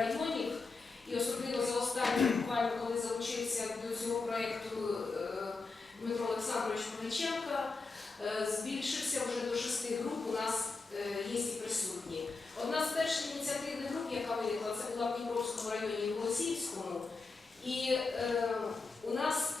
районів. І особливо за останні буквально, коли залучився до цього проєкту е, Дмитро Олександрович Павліченка, е, збільшився вже до шести груп. У нас е, є і присутні. Одна з перших ініціативних груп, яка виникла, це була в Дніпровському районі в Голосіївському. І е, у нас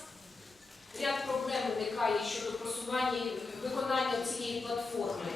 ряд проблем виникає щодо просування і виконання цієї платформи.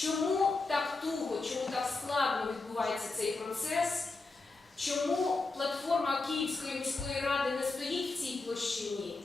Чому так туго, чому так складно відбувається цей процес? Чому платформа Київської міської ради не стоїть в цій площині?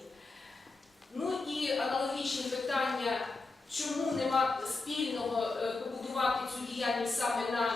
Ну і аналогічне питання, чому нема спільного е, побудувати цю діяльність саме на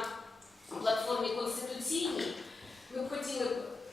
платформі конституційній? Ми б хотіли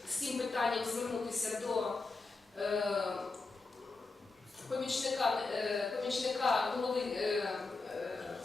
з цим питанням звернутися до е, помічника, е, помічника голови, е, е,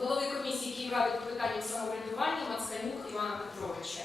голови комісії Київради по питанням самоврядування Мацканюк Петровича.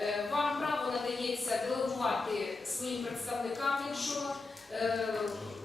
Е, Вам право надається делегувати своїм представникам, якщо е,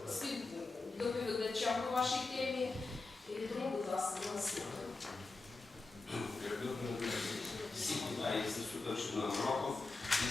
співдоповідачам по вашій темі. І тому, будь ласка, слухаємо. Всіх вітаю з наступившим новим роком.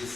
І з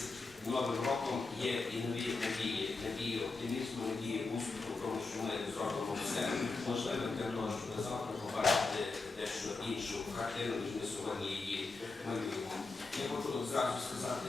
новим роком є і нові надії, надії оптимізму, надії успіху, тому що ми зробимо все можливе для того, щоб завтра побачити ніж сьогодні її малюємо. Я хочу зразу сказати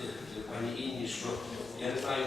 пані Інні, що я не знаю,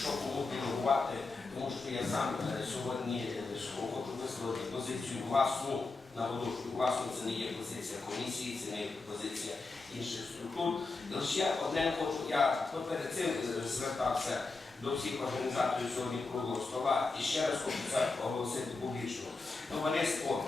що кому делегувати, тому що я сам е, сьогодні е, хочу висловити позицію власну наголошую, власне, це не є позиція комісії, це не є позиція інших структур. Лише одне хочу, я перед цим е, звертався до всіх організаторів сьогодні круглого стола і ще раз хочу це оголосити публічно. Товариство,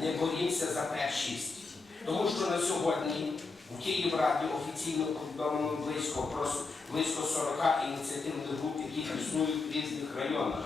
не борімося за першість, тому що на сьогодні в Київраді офіційно повідомлено близько, близько 40 ініціативних груп, які існують в різних районах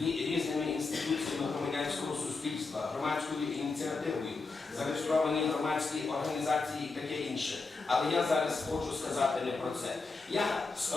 різними інституціями громадянського суспільства, громадською ініціативою, зареєстровані громадські організації і таке інше. Але я зараз хочу сказати не про це. Я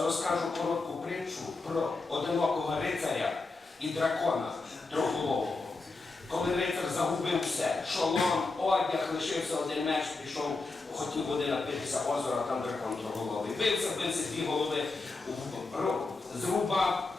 розкажу коротку притчу про одинокого рицаря і дракона трьохголового. Коли рицар загубив все, шолом, одяг, лишився один меч, пішов, хотів води напитися озера, там дракон трьохголовий. Бився, бився дві голови, зрубав,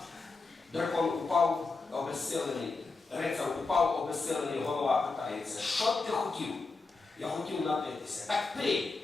Дракон упав обезсилений, рицар упав обезсилений, голова питається, що ти хотів? Я хотів напитися. Так пий.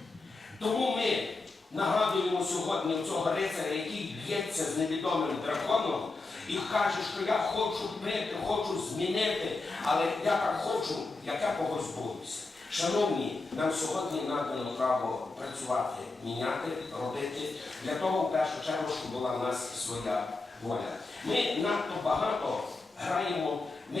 Тому ми нагадуємо сьогодні цього рицаря, який б'ється з невідомим драконом і каже, що я хочу пити, хочу змінити, але я так хочу, як я когось боюся. Шановні, нам сьогодні надано право працювати, міняти, робити для того, в першу чергу, щоб була в нас своя воля. Ми надто багато граємо, ми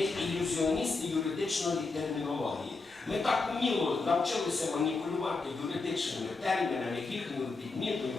ілюзіоністи юридичної термінології. Ми так уміло навчилися маніпулювати юридичними термінами, їхньою підмітою,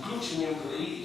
включенням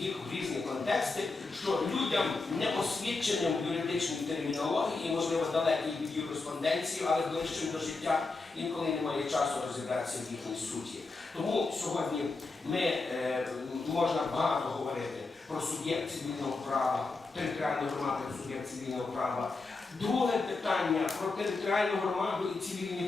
їх в різні контексти, що людям, не освіченим в юридичній термінології, можливо, далекій від юриспонденції, але ближчим до життя, інколи немає часу розібратися в їхній суті. Тому сьогодні ми е, можна багато говорити про суб'єкт цивільного права, територіальну громаду як суб'єкт цивільного права. Друге питання про територіальну громаду і цивільні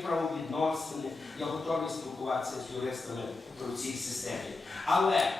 правовідносини. Я готовий спілкуватися з юристами про цій системі. Але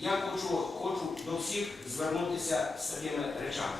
я хочу, хочу до всіх звернутися з такими речами.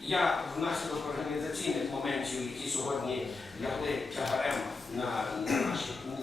Я внаслідок організаційних моментів, які сьогодні лягли тягарем на, на наші ну,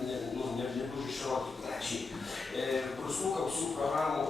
не, не дуже широкі плечі, е, прослухав всю програму,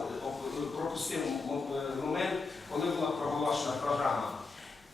пропустив момент, коли була проголошена програма.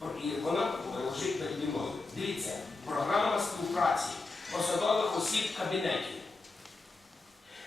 І вона лежить переді мною. Дивіться, програма співпраці посадових осіб кабінетів.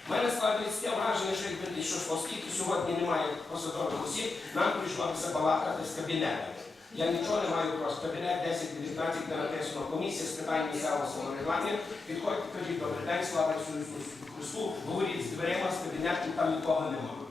У мене складається таке враження, що якби що оскільки сьогодні немає посадових осіб, нам прийшлося балакати з кабінетами. Я нічого не маю просто кабінет 10-19, де написано комісія з питань місцевого самоврядування. Підходьте, кажіть, добрий день, слава Ісусу Христу, говоріть з дверима, з кабінетом, там нікого немає.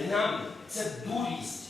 І нам це дурість.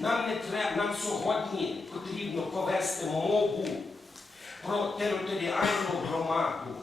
Нам не треба, нам сьогодні потрібно повести мову про територіальну громаду,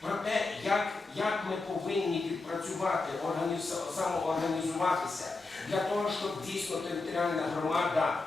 про те, як, як ми повинні відпрацювати, організ- самоорганізуватися для того, щоб дійсно територіальна громада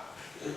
е,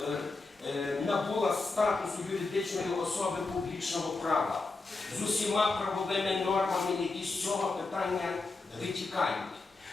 е, набула статусу юридичної особи публічного права. з усіма правовими нормами, які з цього питання витікають.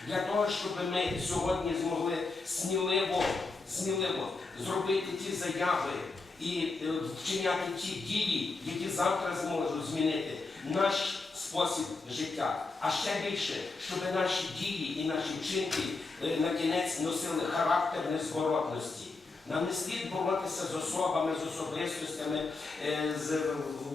Для того, щоб ми сьогодні змогли сміливо, сміливо зробити ті заяви і е, вчиняти ті дії, які завтра зможуть змінити наш спосіб життя. А ще більше, щоб наші дії і наші вчинки е, на кінець носили характер незворотності. Нам не слід боротися з особами, з особистостями, е, з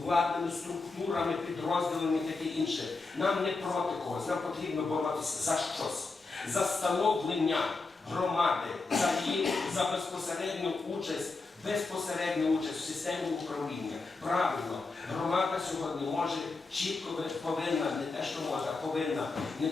владними структурами, підрозділами і таке інше. Нам не проти когось, нам потрібно боротися за щось, за становлення громади, за її за безпосередню участь, безпосередню участь в системі управління. Правильно, громада сьогодні може чітко повинна, не те, що може, а повинна е,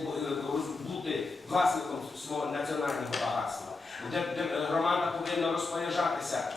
бути власником свого національного багатства. Де, де громада повинна розпоряджатися,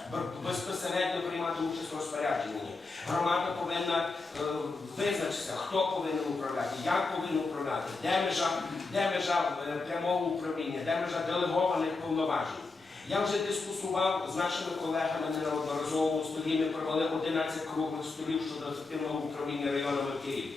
безпосередньо приймати участь у розпорядженні. Громада повинна е, визначитися, хто повинен управляти, як повинен управляти, де межа, де межа е, прямого управління, де межа делегованих повноважень. Я вже дискусував з нашими колегами на неодноразовому столі. Ми провели 11 круглих столів щодо ефективного управління районами Києві.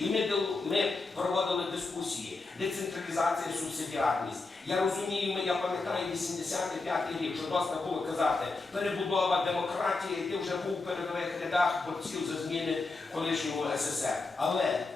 І ми, ми проводили дискусії, децентралізація, субсидіарність. Я розумію, я пам'ятаю 85-й рік, що досить було казати перебудова демократії, ти вже був у передових рядах борців за зміни колишнього СССР. Але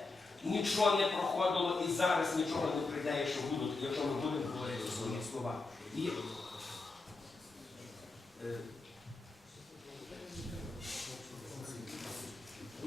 нічого не проходило і зараз нічого не прийде, якщо будуть, якщо ми будемо говорити свої слова. І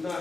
на,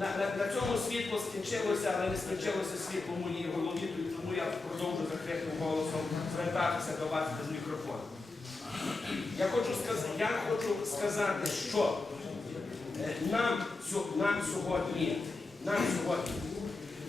на, на, на цьому світло скінчилося, але не скінчилося світло в моїй голові, тому я продовжу закритим голосом звертатися до вас без мікрофону. Я хочу сказати, я хочу сказати, що е, нам, нам сьогодні, нам сьогодні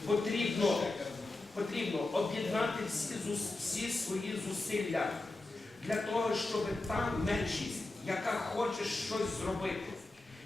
потрібно, потрібно об'єднати всі, всі свої зусилля для того, щоб та меншість, яка хоче щось зробити,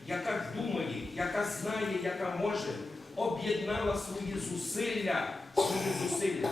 яка думає, яка знає, яка може, об'єднала свої зусилля, свої зусилля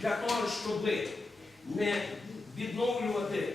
для того, щоб не відновлювати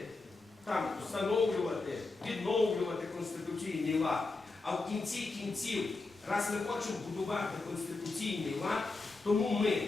там, встановлювати, відновлювати конституційний лад. А в кінці кінців, раз ми хочемо будувати конституційний лад, тому ми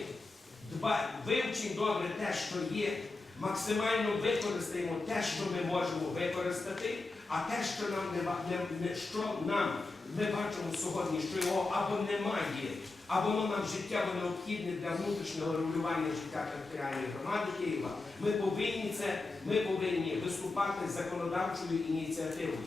вивчимо добре те, що є, максимально використаємо те, що ми можемо використати, а те, що нам не, не, що нам ми бачимо сьогодні, що його або немає, або воно нам життєво необхідне для внутрішнього регулювання життя територіальної громади Києва. Ми повинні це, ми повинні виступати з законодавчою ініціативою,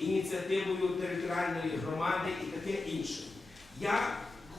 ініціативою територіальної громади і таке інше. Я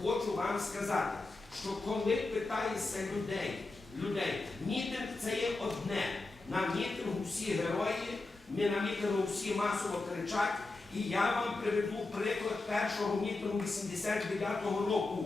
хочу вам сказати, що коли питаєшся людей, людей, мітинг це є одне. На мітингу всі герої, ми на мітингу всі масово кричать. І я вам приведу приклад першого мітингу 89-го року,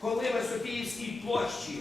коли на Софіївській площі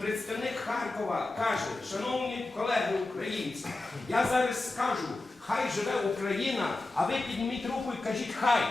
представник Харкова каже, шановні колеги українці, я зараз скажу, хай живе Україна, а ви підніміть руку і кажіть хай.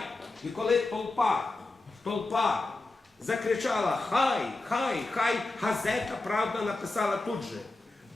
І коли толпа, толпа закричала Хай, хай, хай, газета Правда написала тут же.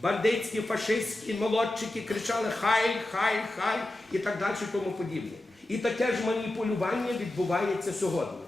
Бандитські, фашистські молодчики кричали Хай, хай, хай і так далі, тому подібне. І таке ж маніпулювання відбувається сьогодні.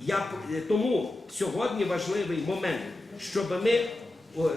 Я, е, тому сьогодні важливий момент, щоб ми,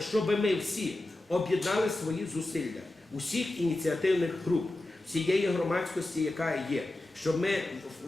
щоб ми всі об'єднали свої зусилля усіх ініціативних груп, всієї громадськості, яка є, щоб ми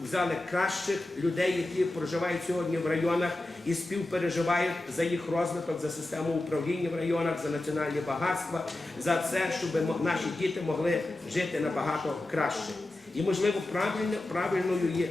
взяли кращих людей, які проживають сьогодні в районах і співпереживають за їх розвиток, за систему управління в районах, за національні багатства, за все, щоб наші діти могли жити набагато краще. І можливо правильно, правильною є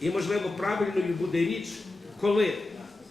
і, можливо, правильною буде річ, коли,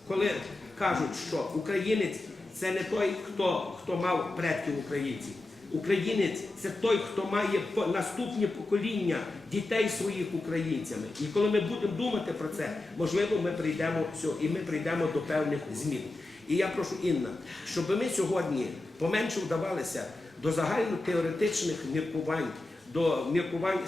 коли кажуть, що українець це не той, хто, хто мав предків українців. Українець це той, хто має наступні покоління дітей своїх українцями. І коли ми будемо думати про це, можливо, ми прийдемо і ми прийдемо до певних змін. І я прошу Інна, щоб ми сьогодні поменше вдавалися до загальнотеоретичних міркувань, до міркувань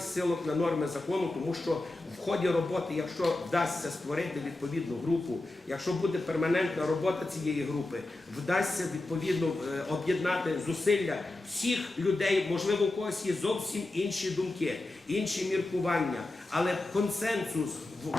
силок на норми закону, тому що в ході роботи, якщо вдасться створити відповідну групу, якщо буде перманентна робота цієї групи, вдасться відповідно е, об'єднати зусилля всіх людей, можливо, у когось є зовсім інші думки, інші міркування, але консенсус,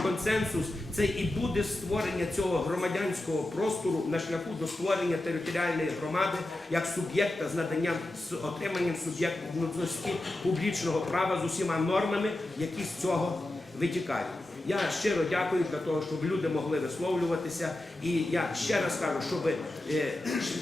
консенсус це і буде створення цього громадянського простору на шляху до створення територіальної громади як суб'єкта з наданням з отриманням суб'єктності публічного права з усіма нормами, які з цього витікають. Я щиро дякую для того, щоб люди могли висловлюватися. І я ще раз кажу, щоб е,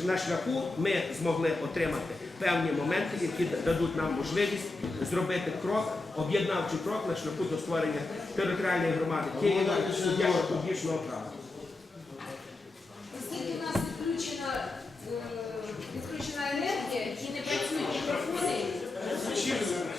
на шляху ми змогли отримати певні моменти, які дадуть нам можливість зробити крок, об'єднавчий крок на шляху до створення територіальної громади Києва суб'єкта публічного права. Оскільки у нас відключена, е, відключена енергія і не працюють мікрофони,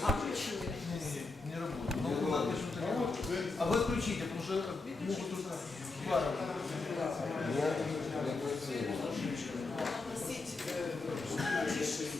а включили. Не работает. Ну, ладно, что так. Вы потому что могут только два работать.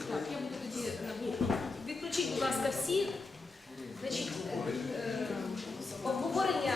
Так, я буду тоді ну, відключіть, будь ласка, всі. Значить, е, е, обговорення.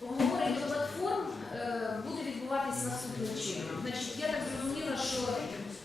Обговорення платформ е, буде відбуватися наступним чином. Значить, я так зрозуміла, що,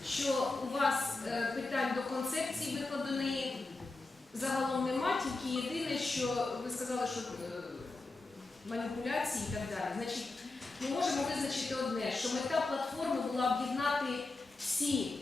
що у вас е, питань до концепції викладеної загалом нема, тільки єдине, що ви сказали, що е, маніпуляції і так далі. Значить, ми можемо визначити одне, що мета платформи була об'єднати всі,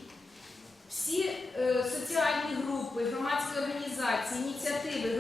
всі е, соціальні групи, громадські організації, ініціативи,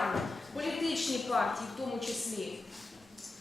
громадян, політичні партії в тому числі.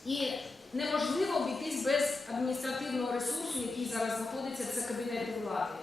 І неможливо обійтись без адміністративного ресурсу, який зараз знаходиться, це кабінети влади.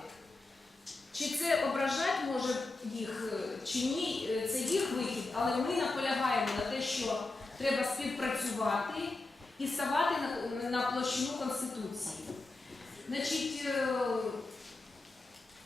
Чи це ображать може їх, е, чи ні, е, це їх вихід, але ми наполягаємо на те, що треба співпрацювати і ставати на, на площину Конституції. Значить, е,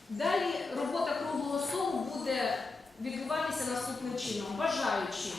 далі робота круглого столу буде відбуватися наступним чином. Бажаючи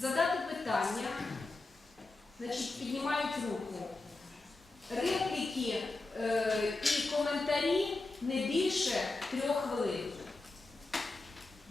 задати питання, значить, піднімають руку. Репліки е, і коментарі не більше трьох хвилин.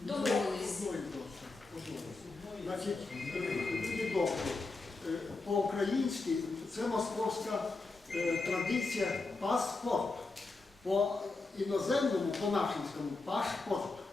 Домовились. Добрі, е, по-українськи це московська е, традиція паспорт. По іноземному, по нашинському пашпорт,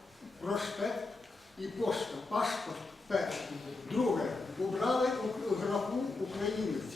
проспект і пошта, пашпорт перший. Друге, убрали графу українець.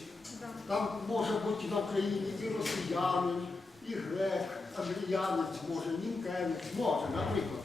Там може бути на Україні і росіянин, і грек, англіянець може, німкенець, може, наприклад.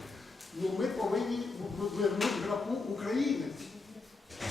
Ну ми повинні вернути графу українець.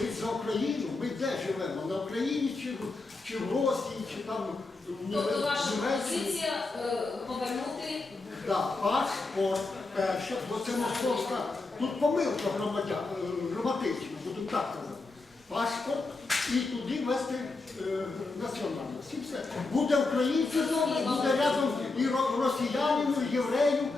Ми за Україну, ми де живемо? На Україні чи, в- чи в Росії, чи там в Тобто ваша позиція е, повернути Да, паспорт перше, бо це московська, тут помилка громадян, е, граматична, буду так казати. Паспорт і туди вести е, національність. І все. Буде українцем, буде рядом і росіянину, і єврею,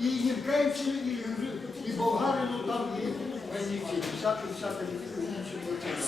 і німцю, і, і болгарину, там, і всяке, всяке, всяке.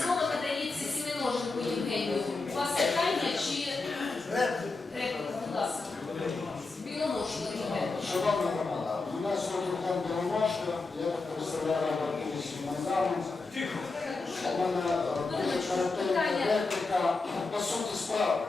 слово надається Сіменоженку Євгенію. У вас питання чи репліка? Будь ласка. Білоножку Євгенію. Шановна громада, мене звуть Біломошко, я представляю Бартусі Майдану. У мене е, буде коротенька репліка по суті справи.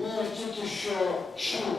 Ми тільки що чули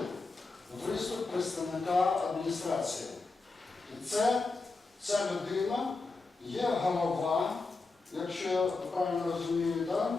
виступ представника адміністрації. І це, ця людина є голова, якщо я правильно розумію, да?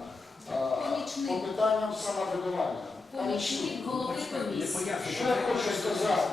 по питанням самоврядування. Помічник голови комісії. Що я хочу сказати?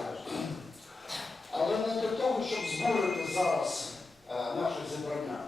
Але не для того, щоб збурити зараз е, наше зібрання,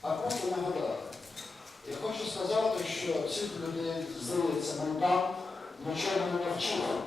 а просто нагадати. Я хочу сказати, що цих людей, здається, Майдан нічого не навчили.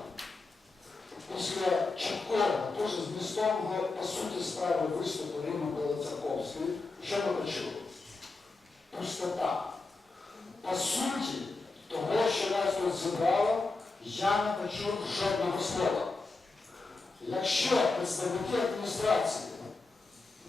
Після чіткого, дуже змістовного, по суті справи виступу Ріми Белоцерковської, що ми почули? Пустота. По суті, того, що нас тут зібрало, я не почув жодного слова. Якщо представники адміністрації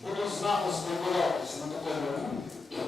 будуть з нами спілкуватися на такому рівні,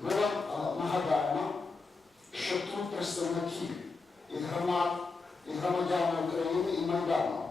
ми вам нагадаємо, що тут представники і громад, і громадяни України, і Майдану.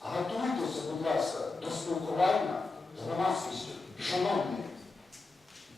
Готуйтеся, будь ласка, до спілкування з громадськістю. Шановні,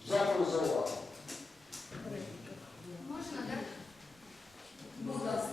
дякую за увагу. Можна, так? Будь ласка.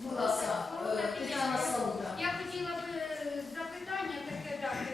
Будь ласка, е, Тетяна Саута. Я хотіла б е, запитання таке дати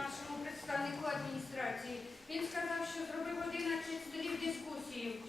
нашому представнику адміністрації. Він сказав, що зробив 11 столів дискусії.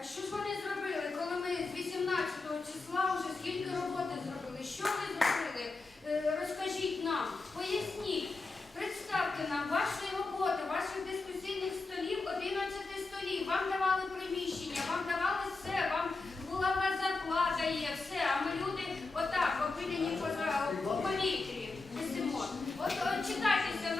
А що ж вони зробили, коли ми з 18 числа вже скільки роботи зробили? Що ви зробили? Е, Розкажіть нам, поясніть, представте нам ваші роботи, ваших дискусійних столів, 11 столів. Вам давали приміщення, вам давали все, вам була у вас зарплата є, все. А ми люди отак, опилені поза по повітрі, висимо. От, от читайтеся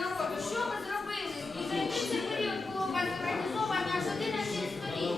народу, що ви зробили? І за який це період було у вас організовано аж 11 столів?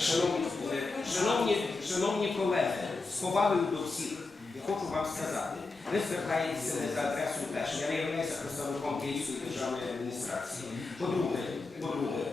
Шановні, е, шановні, шановні колеги, з повагою до всіх, хочу вам сказати, ви звертаєтеся не за адресою теж. Я не являюся представником Київської державної адміністрації. По-друге, по-друге,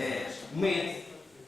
е, ми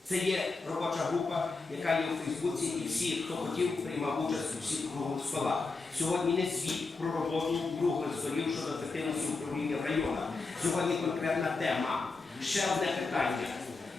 це є робоча група, яка є у Фейсбуці, і всі, хто хотів, приймав участь у всіх круглих столах. Сьогодні не звіт про роботу круглих столів щодо ефективності управління в районах. Сьогодні конкретна тема. Ще одне питання.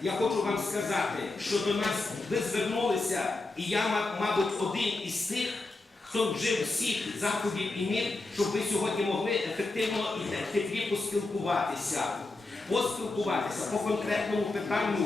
Я хочу вам сказати, що до нас ви звернулися, і я, мабуть, один із тих, хто вжив всіх заходів і мір, щоб ви сьогодні могли ефективно і теплі поспілкуватися. Поспілкуватися по конкретному питанню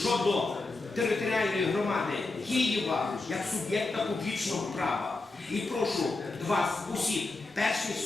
щодо територіальної громади Києва як суб'єкта публічного права. І прошу вас усіх, перш ніж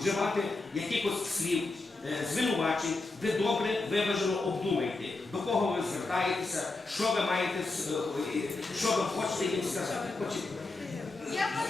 вживати якихось слів, звинувачень, ви добре виважено обдумайте, до кого ви звертаєтеся, що ви маєте, е, що ви хочете їм сказати. Хочете?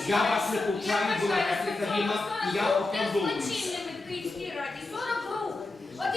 Я вас не повчаю, була репліка Діма, і я оправдовуюся. злочинними в Київській раді, 40 груп.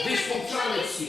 Ви ж повчали всі.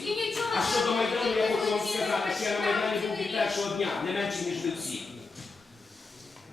А щодо Майдану я хочу вам сказати, що я на Майдані був від першого дня, не менше, ніж ви всі.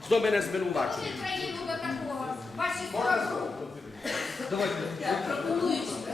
Хто мене звинувачує? Довели країну до. Ваші 40 груп. Давайте.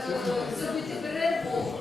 Зробити перерву.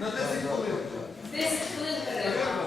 На 10 хвилин. 10 хвилин перерва.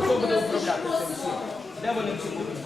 Ми вас дуже просимо. Де вони всі будуть?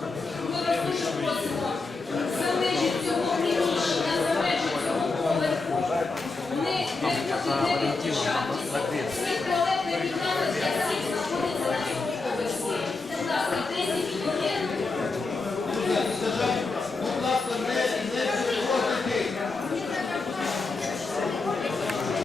Ми вас дуже просимо за межі цього приміщення, за межі цього поверху не, не, не відключатися. Всі туалетні вікна